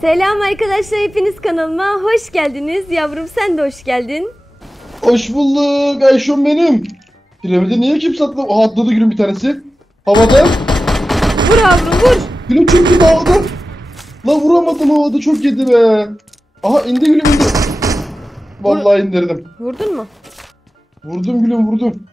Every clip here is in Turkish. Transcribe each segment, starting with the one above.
Selam arkadaşlar hepiniz kanalıma hoş geldiniz. Yavrum sen de hoş geldin. Hoş bulduk Ayşon benim. Piramide niye kimse atladı? Aha atladı gülüm bir tanesi. Havada. Vur yavrum vur. Gülüm çok yedi havada. La vuramadım havada çok yedi be. Aha indi gülüm indi. Vallahi indirdim. Vurdun mu? Vurdum gülüm vurdum.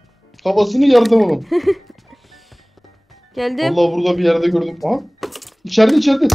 Kafasını yardım onun. Geldim. Vallahi burada bir yerde gördüm. Aha. İçeride içeride.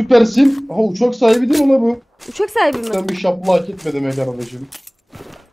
Süpersin. Aha uçak sahibi değil mi la bu? Uçak sahibi mi? Sen bir şapla hak etmedin be kardeşim.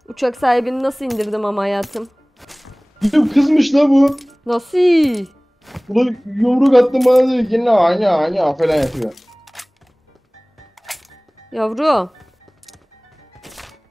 Uçak sahibini nasıl indirdim ama hayatım? Gülüm kızmış la bu. Nasıl? Buna yumruk attım bana dedi ki na na na falan yapıyor. Yavrum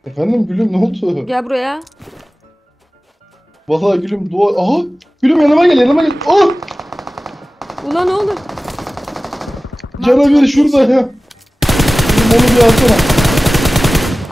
Efendim gülüm ne oldu? gel buraya. Vallahi gülüm dua... Aha! Gülüm yanıma gel yanıma gel. Ah! Ulan oğlum. Canavar şurada ya. Gülüm onu bir alsana.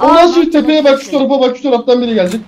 O Aa, nasıl tepeye bak şu tarafa bak şu taraftan biri gelecek.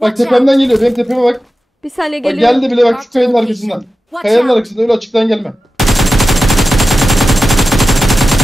Bak tepemden geliyor benim tepeme bak. Bir saniye Bak geliyorum. geldi bile bak şu kayanın arkasından. Kayanın arkasından öyle açıktan gelme.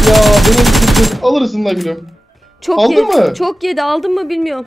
Ya benim için alırsın la gülüm. Çok Aldın yedi. mı? Çok yedi. Aldın mı bilmiyorum.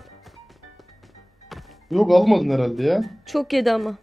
Yok almadın herhalde ya. Çok yedi ama.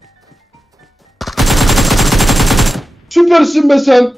Süpersin be sen.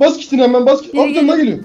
Bas kitini hemen bas kit. Biri Altından geliyor.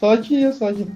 Sakin ya sakin.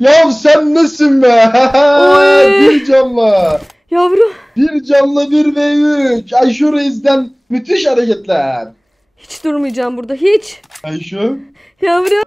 Ya sen nesin be? Oy. bir canla. Yavrum. Bir canla bir ve üç. Ayşe Reis'den müthiş hareketler. Hiç durmayacağım burada. Hiç. Ayşe. Yavrum.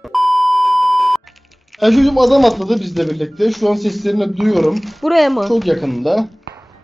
Ayşe'cim adam atladı bizle birlikte. Şu an seslerini duyuyorum. Buraya mı? Çok yakında.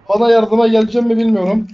Bana yardıma geleceğim mi bilmiyorum.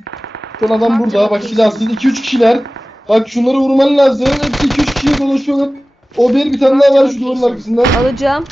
Şu adam burada. Bak silahsız 2-3 kişiler. Bak şunları vurman lazım. Hepsi 2-3 kişiye dolaşıyorlar. O bir bir tane daha var şu duvarın arkasında. Alacağım.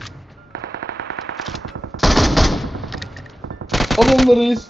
Al onları reis.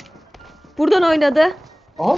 Buradan oynadı. Aha.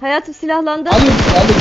Hayatım silahlandı. Ali. Ali.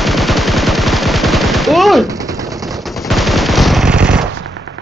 Oy.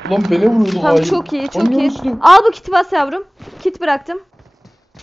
Ulan beni vuruyordu Tamam hain. çok iyi çok Anlıyor iyi. musun? Al bu kiti bas yavrum. Kit bıraktım.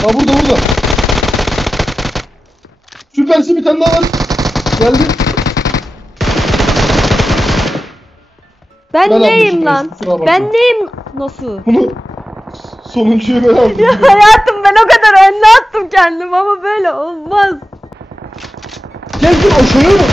Ha burada burada. Süpersin bir tane daha var. Geldi. Ben, Ben neyim almışım lan? reis, kusura bakma. Ben neyim? Nasıl? Bunu sonuncuyu ben aldım. Ya hayatım ben o kadar önüne attım kendim ama böyle olmaz. Gel gel aşağıya bak.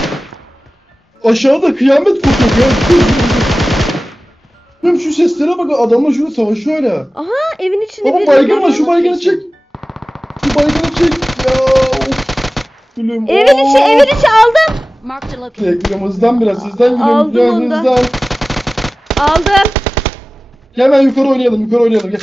Aşağıda kıyamet kopuyor. Gel. Oğlum şu seslere bak adamlar şurada savaşıyor hala. Aha evin içinde Baba bir baygın var şu baygını çek. Şu baygını çek. Ya of. Gülüm. Evin içi evin içi aldım. Location. Gülüm hızdan biraz hızdan gülüm. Aldım Biraz onu da. hızdan. Aldım. Gel ben yukarı oynayalım yukarı oynayalım gel.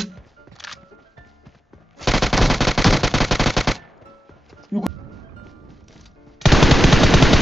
Yukarı.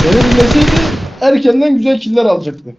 Beni dinleseydi erkenden güzel killer alacaktı.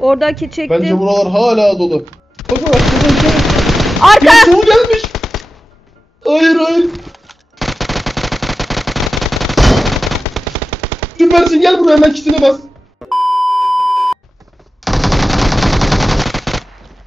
Oradaki çektim. Bence buralar hala dolu. Bak bak şuradan şöyle. Arka. Ya sol gelmiş. Hayır hayır. Süpersin gel buraya hemen kitine bas.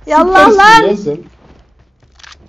Yallah lan. Ya sen.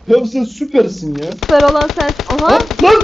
Ya sen süpersin ya. Süper olan sensin. Aha. Lan, lan.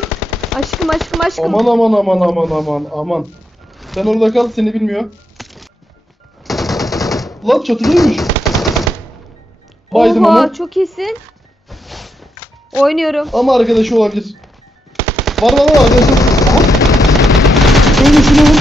Aşkım aşkım aşkım. Aman aman aman aman aman aman. Sen orada kal seni bilmiyor. Lan çatıdaymış. Baydım Oha ama. çok iyisin. Oynuyorum. Ama arkadaşı olabilir. Var var var arkadaşı. Aha. Öyle şunu vur.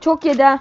Çok yedi ha.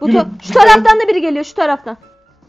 Bu Yürü, to- şu yürü. taraftan da biri geliyor şu taraftan.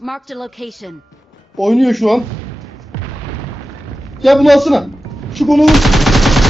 Marked a location. Oynuyor şu an. Gel bunu alsana. Şu konu vur.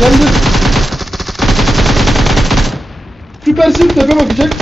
Geldi. Süpersin tepe bakacak.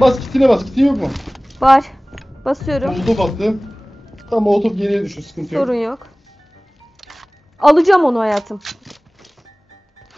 Bas kitine bas. Kitin yok mu? Var. Basıyorum. Molotof attı. Tamam molotof geriye düşür. Sıkıntı yok. Sorun yok. Alacağım onu hayatım.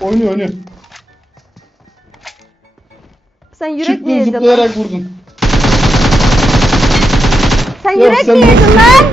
Oynuyor oynuyor. Sen yürek mi Çıktın yedin lan? zıplayarak vurdun. Sen Ya yürek sen mi yedin nasıl- lan?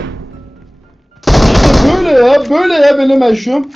İşte böyle ya. Böyle ya benim Ayşum.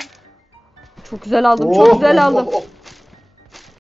Çok güzel aldım. Oh, Çok güzel oh, aldım. oh, oh.